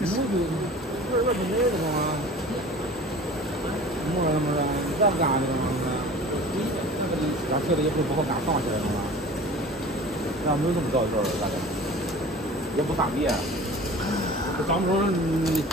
我就这这不没的吗？没什么的，再不干的吗？那个干车的也不不好干，放起来了吗？咱没有这么着事儿，大概也不方便。这张叔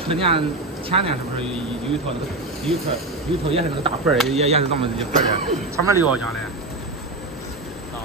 去年前年是不是有有一套那个有一套有一套也是那个大牌儿，也也是咱们一盒的，上面六讲的。啊，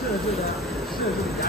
是是的，是是的，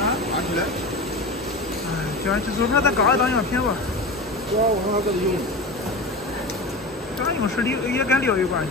啊？拿起来。哎，行，就是说咱搞一张样品吧。主要我说这里用。啥用是离也跟料有关系。